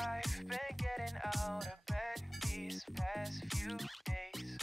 I've been getting out of bed these past few days.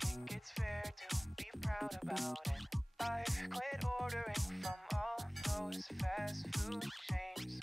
Think it's fair to be proud about it. I've quit ordering from all those fast food chains.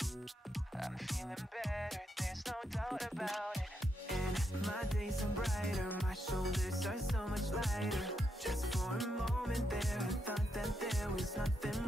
I'm feeling better, there's no doubt about it. And my days are brighter, my shoulders are so much lighter. Just for a moment there, I thought that there was nothing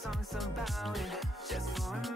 songs about it. Just for a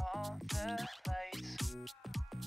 all the lights.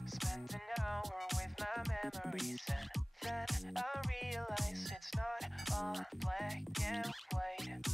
Spent an hour with my memories. And then I realized it's not all black and white.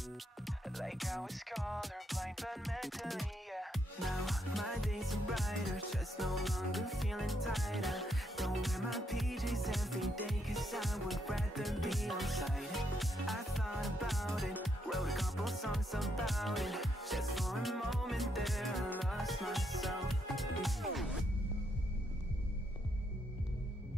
Like I was colorblind but mentally, yeah. Now my days are brighter, just no longer feeling tight I don't wear my PJs every day cause I would rather be on site I thought about it, wrote a couple songs about it Just for a moment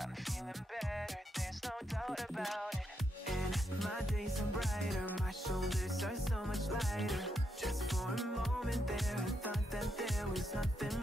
I'm feeling better, there's no doubt about it. And my days are brighter, my shoulders are so much lighter. Just for a moment there, I thought that there was nothing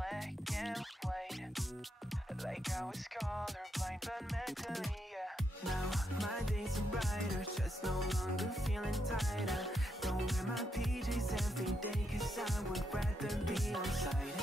black and white. Like I was colorblind but mentally, yeah. Now my days are brighter, just no longer feeling tight I don't wear my PJs every day cause I would rather be on site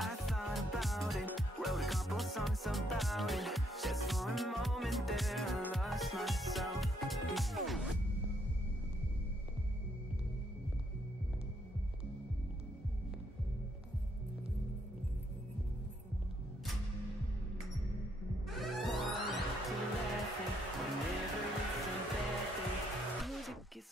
I thought about it, wrote a couple songs about it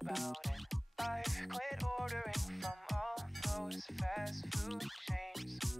about it. I've quit ordering from all those fast food chains.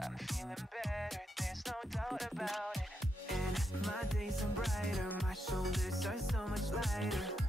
I'm feeling better, there's no doubt about it. And my days are brighter, my shoulders are so much lighter.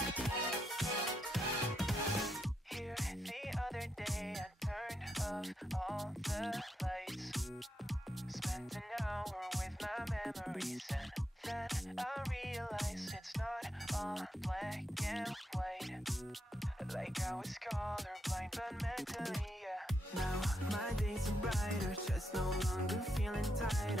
Memories and then I realized it's not all black and white. Like I was colorblind but mentally, yeah. Now my days are brighter, just no longer feeling tired.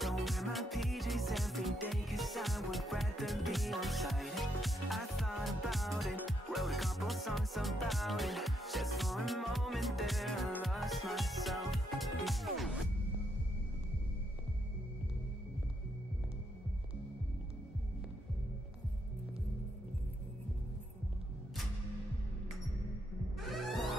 Don't wear my PJs every day, cause I would rather be on site. I thought about it, wrote a couple songs about it.